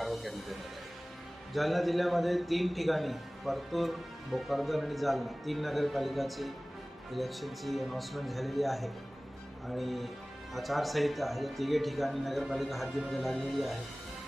कारवाई करण्यात येणार आहे. जालना जिल्ह्यामध्ये तीन ठिकाणी परतूर भोकरदन आणि जालना तीन नगरपालिकाची इलेक्शनची अनाउन्समेंट झालेली आहे. आणि आचारसंहिता हे तिघे ठिकाणी नगरपालिका हद्दीमध्ये लागलेली आहे.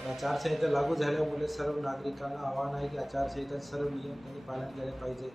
तर आचारसंहिता लागू झाल्यामुळे सर्व नागरिकांना आव्हान आहे की आचारसंहितेचे सर्व नियम त्यांनी पालन केले पाहिजे.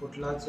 कुठलाच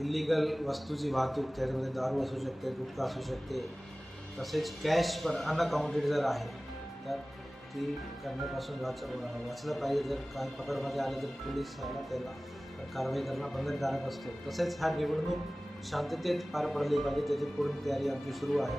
इलिगल वस्तूची वाहतूक त्याच्यामध्ये दारू असू शकते गुटखा असू शकते. तसेच कॅश पण अनअकाउंटेड जर आहे त्यात ती करण्यापासून वाच वाचलं पाहिजे जर काय पकडमध्ये आलं तर पोलीस आला त्याला कारवाई करणं बंधनकारक असतो. तसेच हा निवडणूक शांततेत पार पडली पाहिजे त्याची पूर्ण तयारी आमची सुरू आहे.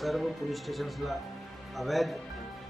सर्व पोलीस स्टेशन्सला अवैध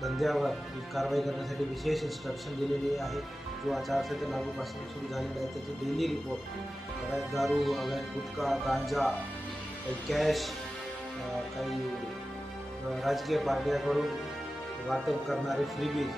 धंद्यावर कारवाई करण्यासाठी विशेष इन्स्ट्रक्शन दिलेली आहे. जो आचारसंहिता लागूपासून सुरू झालेला आहे त्याची डेली रिपोर्ट अवैध दारू अवैध गुटखा गांजा काही कॅश काही राजकीय पार्ट्याकडून वाटप करणारे फ्रीबीज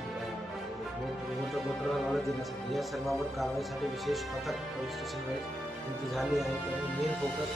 वोटर वोटरला नॉलेज देण्यासाठी या सर्वांवर कारवाईसाठी विशेष पथक पोलीस स्टेशनवर नियुक्ती झाली आहे. त्यामुळे मेन फोकस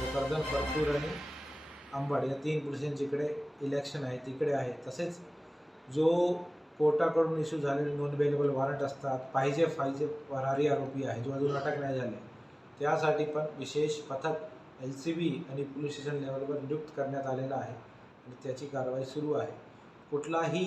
भोकरदन परतूर आणि आंबाड या तीन पोलीस जिकडे इलेक्शन आहे तिकडे आहे. तसेच जो कोर्टाकडून इश्यू झालेले नॉन अवेलेबल वॉरंट असतात पाहिजे पाहिजे फरारी आरोपी आहे जो अजून अटक नाही झाले त्यासाठी पण विशेष पथक एल सी बी आणि पोलीस स्टेशन लेवलवर नियुक्त करण्यात आलेलं आहे आणि त्याची कारवाई सुरू आहे. कुठलाही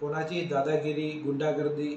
कोणाची दादागिरी गुंडागर्दी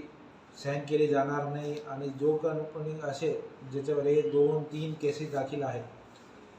सहन केली जाणार नाही आणि जो कोणी असे ज्याच्यावर एक दोन तीन केसेस दाखल आहेत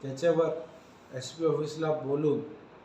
त्याच्यावर एस पी ऑफिसला बोलून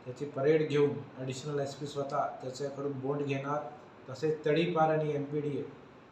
त्याची परेड घेऊन ॲडिशनल एस पी स्वतः त्याच्याकडून बोंड घेणार तसेच तडीपार आणि एम पी डी ए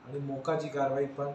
आणि मोकाची कारवाई पण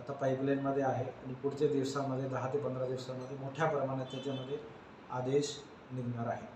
आता पाईपलाईनमध्ये आहे आणि पुढच्या दिवसामध्ये दहा ते पंधरा दिवसामध्ये मोठ्या प्रमाणात त्याच्यामध्ये आदेश निघणार आहे.